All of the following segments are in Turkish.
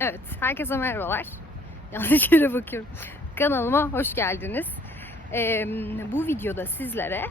Evet, herkese merhabalar. Yanlış yere bakıyorum. Kanalıma hoş geldiniz. Ee, bu videoda sizlere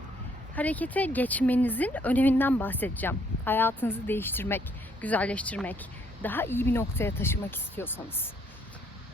harekete geçmenizin öneminden bahsedeceğim. Hayatınızı değiştirmek, güzelleştirmek, daha iyi bir noktaya taşımak istiyorsanız.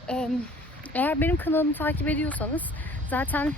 Ee, eğer benim kanalımı takip ediyorsanız zaten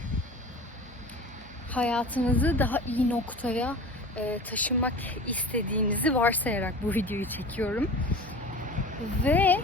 hayatınızı daha iyi noktaya e, taşımak istediğinizi varsayarak bu videoyu çekiyorum. Ve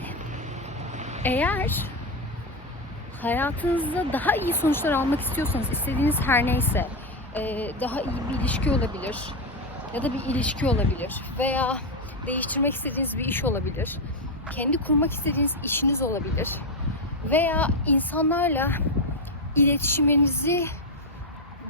eğer hayatınızda daha iyi sonuçlar almak istiyorsanız, istediğiniz her neyse, e, daha iyi bir ilişki olabilir ya da bir ilişki olabilir veya değiştirmek istediğiniz bir iş olabilir, kendi kurmak istediğiniz işiniz olabilir veya insanlarla iletişiminizi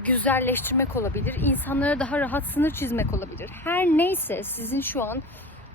güzelleştirmek olabilir, insanlara daha rahat sınır çizmek olabilir. Her neyse sizin şu an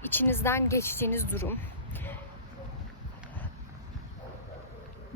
içinizden geçtiğiniz durum,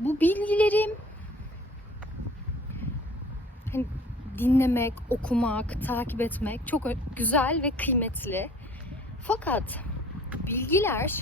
bu bilgilerim hani dinlemek, okumak, takip etmek çok güzel ve kıymetli. Fakat bilgiler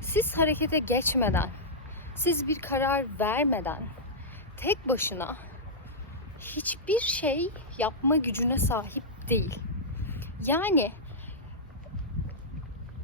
siz harekete geçmeden, siz bir karar vermeden tek başına hiçbir şey yapma gücüne sahip değil. Yani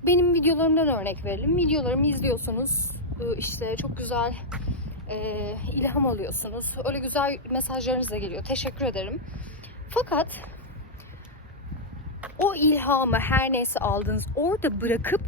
benim videolarımdan örnek verelim. Videolarımı izliyorsanız e, işte çok güzel e, ilham alıyorsunuz. Öyle güzel mesajlarınız da geliyor. Teşekkür ederim. Fakat o ilhamı her neyse aldığınız orada bırakıp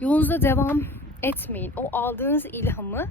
yolunuza devam etmeyin. O aldığınız ilhamı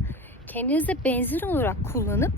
kendinize benzin olarak kullanıp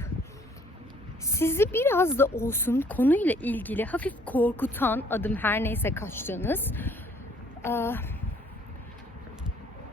sizi biraz da olsun konuyla ilgili hafif korkutan adım her neyse kaçtığınız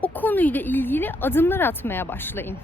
o konuyla ilgili adımlar atmaya başlayın.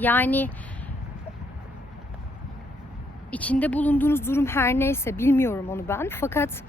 Yani içinde bulunduğunuz durum her neyse bilmiyorum onu ben. Fakat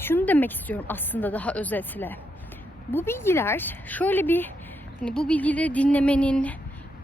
şunu demek istiyorum aslında daha özetle. Bu bilgiler şöyle bir hani bu bilgileri dinlemenin,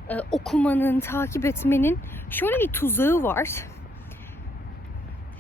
e, okumanın, takip etmenin şöyle bir tuzağı var.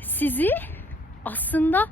Sizi aslında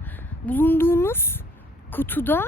bulunduğunuz kutuda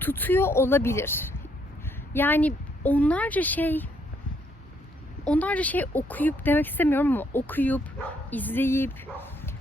tutuyor olabilir. Yani onlarca şey onlarca şey okuyup demek istemiyorum ama okuyup, izleyip,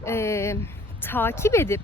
e, takip edip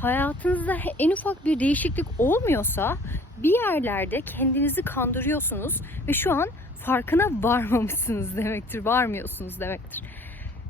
hayatınızda en ufak bir değişiklik olmuyorsa bir yerlerde kendinizi kandırıyorsunuz ve şu an farkına varmamışsınız demektir, varmıyorsunuz demektir.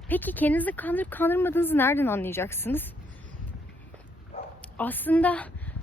Peki kendinizi kandırıp kandırmadığınızı nereden anlayacaksınız? Aslında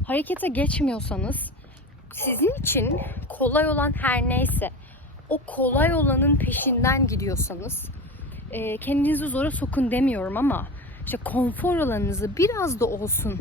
harekete geçmiyorsanız sizin için kolay olan her neyse o kolay olanın peşinden gidiyorsanız e, kendinizi zora sokun demiyorum ama işte konfor alanınızı biraz da olsun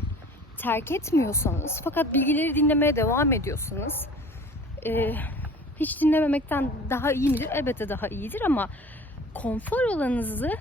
terk etmiyorsanız fakat bilgileri dinlemeye devam ediyorsanız e, hiç dinlememekten daha iyi midir? Elbette daha iyidir ama konfor alanınızı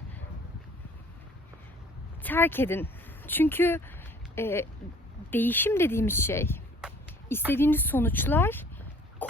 terk edin. Çünkü e, değişim dediğimiz şey istediğiniz sonuçlar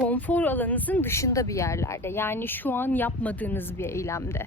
konfor alanınızın dışında bir yerlerde. Yani şu an yapmadığınız bir eylemde.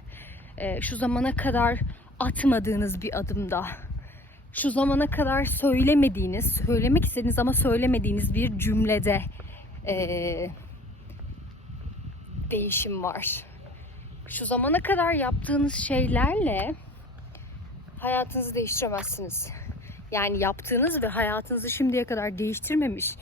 Ee, şu zamana kadar atmadığınız bir adımda. Şu zamana kadar söylemediğiniz, söylemek istediğiniz ama söylemediğiniz bir cümlede ee, değişim var. Şu zamana kadar yaptığınız şeylerle hayatınızı değiştiremezsiniz. Yani yaptığınız ve hayatınızı şimdiye kadar değiştirmemiş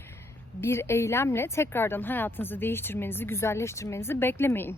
bir eylemle tekrardan hayatınızı değiştirmenizi, güzelleştirmenizi beklemeyin.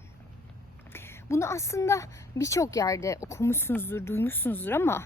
Bunu aslında birçok yerde okumuşsunuzdur, duymuşsunuzdur ama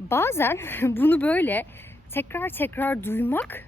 bazen bunu böyle tekrar tekrar duymak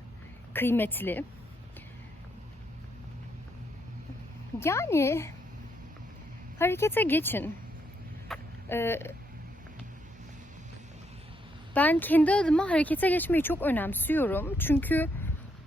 kıymetli. Yani harekete geçin. Ee, ben kendi adıma harekete geçmeyi çok önemsiyorum. Çünkü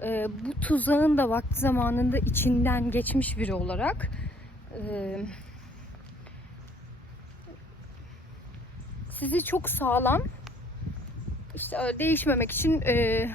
e, bu tuzağın da vakti zamanında içinden geçmiş biri olarak e, sizi çok sağlam işte öyle değişmemek için e,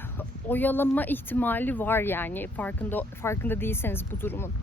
oyalama ihtimali var yani farkında farkında değilseniz bu durumun.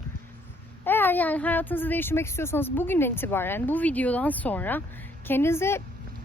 Eğer yani hayatınızı değiştirmek istiyorsanız bugünden itibaren bu videodan sonra kendinize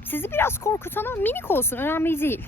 sizi biraz korkutan ama minik olsun önemli değil.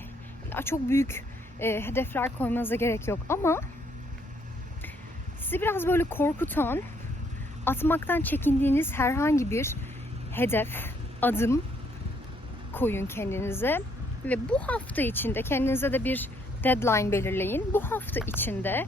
Çok büyük e, hedefler koymanıza gerek yok ama sizi biraz böyle korkutan, atmaktan çekindiğiniz herhangi bir hedef, adım koyun kendinize ve bu hafta içinde kendinize de bir deadline belirleyin. Bu hafta içinde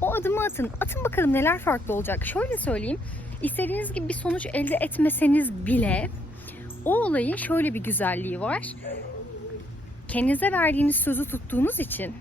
o adımı atın. Atın bakalım neler farklı olacak. Şöyle söyleyeyim. İstediğiniz gibi bir sonuç elde etmeseniz bile o olayın şöyle bir güzelliği var. Kendinize verdiğiniz sözü tuttuğunuz için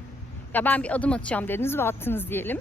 ya ben bir adım atacağım dediniz ve attınız diyelim.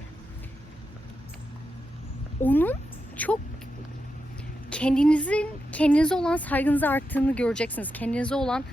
Onun çok kendinizin kendinize olan saygınızı arttığını göreceksiniz. Kendinize olan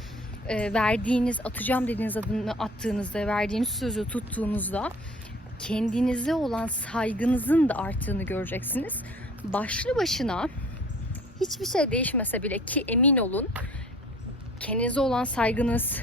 e, verdiğiniz, atacağım dediğiniz adımı attığınızda, verdiğiniz sözü tuttuğunuzda kendinize olan saygınızın da arttığını göreceksiniz. Başlı başına hiçbir şey değişmese bile ki emin olun kendinize olan saygınız,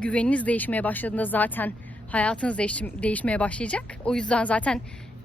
güveniniz değişmeye başladığında zaten hayatınız değiş- değişmeye başlayacak. O yüzden zaten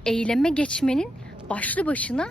eyleme geçmenin başlı başına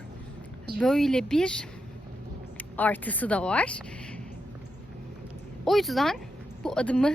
böyle bir artısı da var. O yüzden bu adımı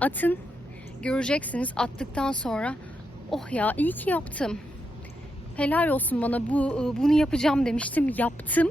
atın. Göreceksiniz attıktan sonra oh ya iyi ki yaptım. Helal olsun bana bu bunu yapacağım demiştim. Yaptım.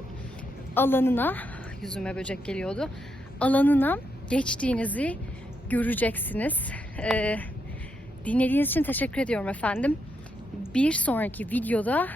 Alanına yüzüme böcek geliyordu. Alanına geçtiğinizi göreceksiniz. Ee, dinlediğiniz için teşekkür ediyorum efendim. Bir sonraki videoda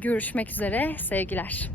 görüşmek üzere. Sevgiler.